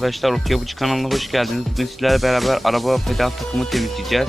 arkadaşlar Okyabucu kanalına hoş geldiniz. Bugün sizlerle beraber araba pedal takımı temizleyeceğiz.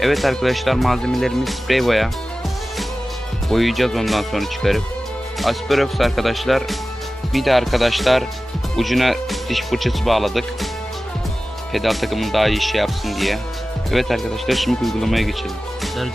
Evet arkadaşlar malzemelerimiz sprey boya. Boyayacağız ondan sonra çıkarıp. Asperox arkadaşlar. Bir de arkadaşlar ucuna diş fırçası bağladık. Pedal takımın daha iyi şey yapsın diye. Evet arkadaşlar şimdi uygulamaya geçelim.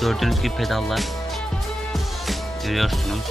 Gördüğünüz gibi pedallar görüyorsunuz.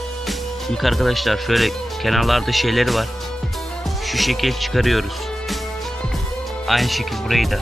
İlk arkadaşlar şöyle kenarlarda şeyleri var. Şu şekil çıkarıyoruz. Aynı şekil burayı da.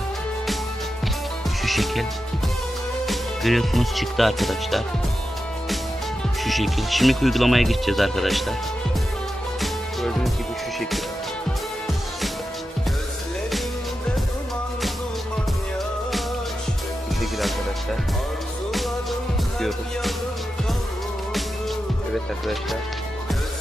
Şu şekil. Görüyorsunuz çıktı arkadaşlar. Şu şekil. Şimdi uygulamaya geçeceğiz arkadaşlar. Gördüğünüz gibi şu şekil. Bu şekil arkadaşlar. Diyoruz. Evet arkadaşlar.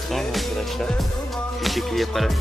Sonra arkadaşlar şu şekil yaparak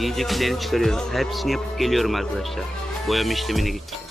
iyice kilerini çıkarıyoruz. Hepsini yapıp geliyorum arkadaşlar. Boyama işlemine gideceğim.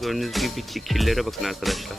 Gördüğünüz gibi bitti. Kirlere bakın arkadaşlar.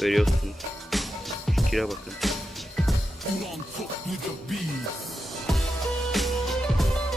Görüyorsunuz. Şu kire bakın.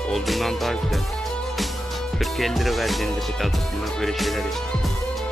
Olduğundan daha güzel. 40-50 lira vereceğinde pedal takımına böyle şeyler.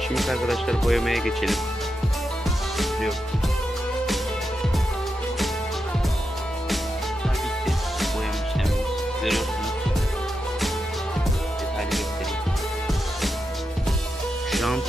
Şimdi arkadaşlar boyamaya geçelim. Yok.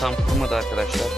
Tam kurumadı arkadaşlar.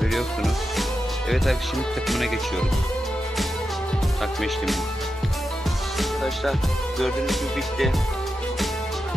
Görüyorsunuz. Evet abi şimdi takımına geçiyoruz. Takma işlemi. Arkadaşlar gördüğünüz gibi bitti.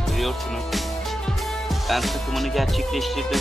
Görüyorsunuz. Ben takımını gerçekleştirdim.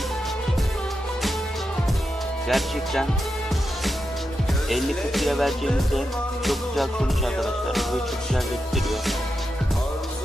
Gerçekten 50-40 lira vereceğinizde çok güzel sonuç arkadaşlar. Bu çok güzel gösteriyor.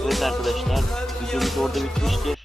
Evet arkadaşlar videomuz orada bitmiştir.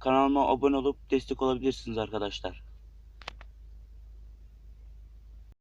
Kanalıma abone olup destek olabilirsiniz arkadaşlar.